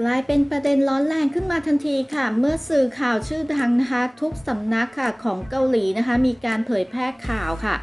กลายเป็นประเด็นร้อนแรงขึ้นมาทันทีค่ะ เมื่อสื่อข่าวชื่อดังนะคะทุกสำนักค่ะของเกาหลีนะคะ มีการเผยแพร่ข่าวค่ะ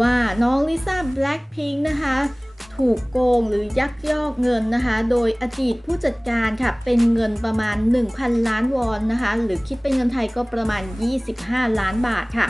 ว่าน้องลิซ่าแบล็คพิงค์นะคะ ถูกโกงหรือยักยอกเงินนะคะ โดยอดีตผู้จัดการค่ะ เป็นเงินประมาณ 1,000 ล้านวอนนะคะ หรือคิดเป็นเงินไทยก็ประมาณ 25 ล้านบาทค่ะ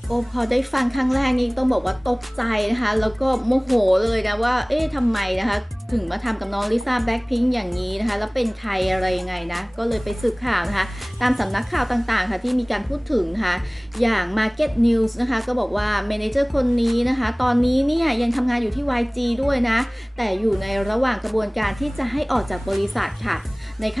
โอ้พอได้ฟังครั้งแรกนี้ต้องบอกว่าตกใจนะคะ แล้วก็โมโหเลยนะว่า เอ๊ะทำไมนะคะ ถึงมาทำกับน้องลิซ่าแบล็คพิงค์อย่างนี้นะคะ แล้วเป็นใครอะไรยังไงนะ ก็เลยไปสืบข่าวนะคะ ตามสำนักข่าวต่างๆค่ะที่มีการพูดถึงนะคะอย่าง Market News นะคะก็บอกว่าเมนเจอร์คนนี้นะคะ ตอนนี้เนี่ยยังทำงานอยู่ที่ YG ด้วยนะ แต่อยู่ในระหว่างกระบวนการที่จะให้ออกจากบริษัทค่ะ ในข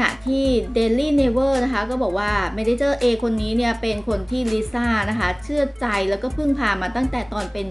ณะที่ Daily Never นะคะก็บอกว่าเมนเจอร์ A คนนี้เนี่ยเป็นคนที่ลิซ่านะคะเชื่อใจแล้วก็พึ่งพามาตั้งแต่ตอนเป็น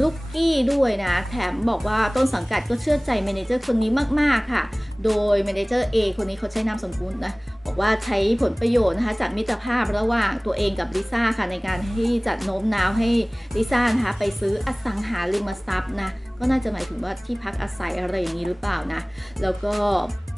รุกกี้ด้วยนะ แถมบอกว่าต้นสังกัดก็เชื่อใจเมนเจอร์คนนี้มาก ๆ ค่ะ โดยเมนเจอร์ A คนนี้เขาใช้นามสมมุตินะบอกว่าใช้ผลประโยชน์นะคะจากมิตรภาพระหว่างตัวเองกับลิซ่าค่ะในการที่จะโน้มน้าวให้ลิซ่านะคะไปซื้ออสังหาริมทรัพย์นะก็น่าจะหมายถึงว่าที่พักอาศัยอะไรอย่างนี้หรือเปล่านะ แล้วก็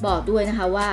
บอกด้วยนะคะว่า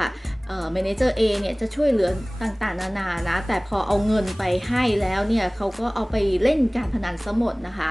เมนเจอร์เอเนี่ยจะช่วยเหลือต่างๆ นานานะ แต่พอเอาเงินไปให้แล้วเนี่ยเขาก็เอาไปเล่นการพนันซะหมดนะคะ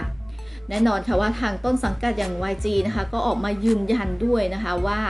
แน่นอนค่ะว่าทางต้นสังกัดอย่าง YG นะคะก็ออกมายืนยันด้วยนะคะว่า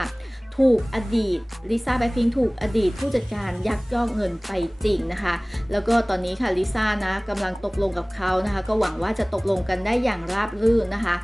ถูกอดีตลิซ่าแบ็คพิงถูกอดีตผู้จัดการยักยอกเงินไปจริงนะคะ แล้วก็ตอนนี้ค่ะลิซ่านะกำลังตกลงกับเขานะคะ ก็หวังว่าจะตกลงกันได้อย่างราบรื่นนะคะ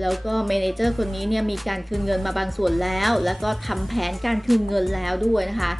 แล้วก็เมนเจอร์คนนี้เนี่ยมีการคืนเงินมาบางส่วนแล้ว แล้วก็ทำแผนการคืนเงินแล้วด้วยนะคะ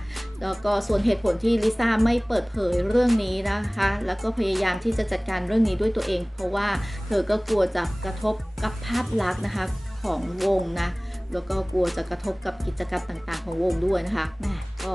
แล้วก็ส่วนเหตุผลที่ลิซ่าไม่เปิดเผยเรื่องนี้นะคะ แล้วก็พยายามที่จะจัดการเรื่องนี้ด้วยตัวเอง เพราะว่าเธอก็กลัวจะกระทบกับภาพลักษณ์นะคะของวงนะ แล้วก็กลัวจะกระทบกับกิจกรรมต่าง ๆ ของวงด้วยนะคะแหมก็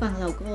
ฟังเราก็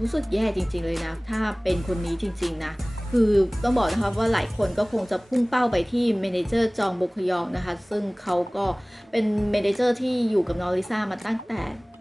รู้สึกแย่จริง ๆ เลยนะ ถ้าเป็นคนนี้จริง ๆ นะ คือต้องบอกนะคะว่าหลายคนก็คงจะพุ่งเป้าไปที่เมเนเจอร์จองบุคยองนะคะ ซึ่งเขาก็เป็นเมเนเจอร์ที่อยู่กับน้องลิซ่ามาตั้งแต่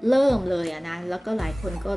เริ่มเลยอะนะ แล้วก็หลายคนก็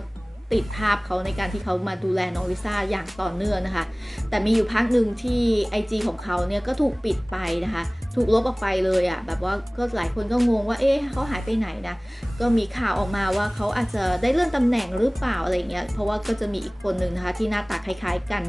ติดภาพเขาในการที่เขามาดูแลน้องลิซ่าอย่างต่อเนื่องนะคะ แต่มีอยู่พักหนึ่งที่ IG ของเขาเนี่ยก็ถูกปิดไปนะคะ ถูกลบออกไปเลยอะ่ะแบบว่าก็หลายคนก็งงว่าเอ๊ะเขาหายไปไหนนะก็มีข่าวออกมาว่าเขาอาจจะได้เลื่อนตำแหน่งหรือเปล่าอะไรเงี้ยเพราะว่าก็จะมีอีกคนหนึ่งนะคะที่หน้าตาคล้ายๆกัน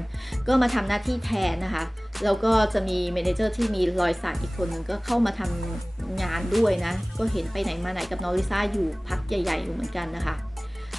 ก็มาทำหน้าที่แทนนะคะแล้วก็จะมีเมเนเจอร์ที่มีรอยสักอีกคนหนึ่งก็เข้ามาทำงานด้วยนะ ก็เห็นไปไหนมาไหนกับน้องลิซ่าอยู่พักใหญ่ๆอยู่เหมือนกันนะคะ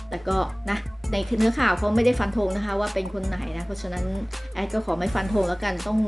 แต่ก็นะในเนื้อข่าวเขาไม่ได้ฟันธงนะคะว่าเป็นคนไหนนะ เพราะฉะนั้นแอดก็ขอไม่ฟันธงแล้วกันต้อง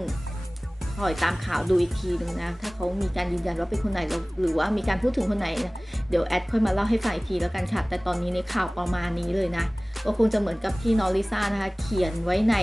คอยตามข่าวดูอีกทีนึงนะ ถ้าเขามีการยืนยันว่าเป็นคนไหน หรือว่ามีการพูดถึงคนไหนนะเดี๋ยวแอดค่อยมาเล่าให้ฟังอีกทีแล้วกันค่ะ แต่ตอนนี้ในข่าวประมาณนี้เลยนะ ก็คงจะเหมือนกับที่นอริซ่านะคะ เขียนไว้ใน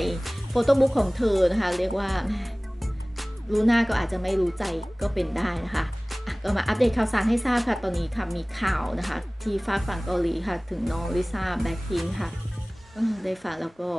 โฟโต้บุ๊กของเธอนะคะ เรียกว่าแหมรู้หน้าก็อาจจะไม่รู้ใจก็เป็นได้นะคะก็มาอัปเดตข่าวสารให้ทราบค่ะ ตอนนี้ค่ะมีข่าวนะคะ ที่ฝากฝั่งเกาหลีค่ะ ถึงน้องลิซ่าแบ็คพิงค่ะได้ฟังแล้วก็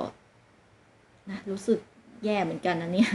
นะรู้สึก แย่เหมือนกันนะเนี่ย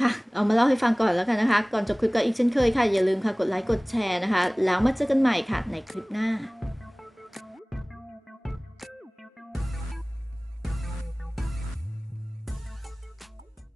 ค่ะ เอามาเล่าให้ฟังก่อนแล้วกันนะคะ ก่อนจบคลิปก็อีกเช่นเคยค่ะ อย่าลืมค่ะ กดไลค์ กดแชร์นะคะ แล้วมาเจอกันใหม่ค่ะ ในคลิปหน้า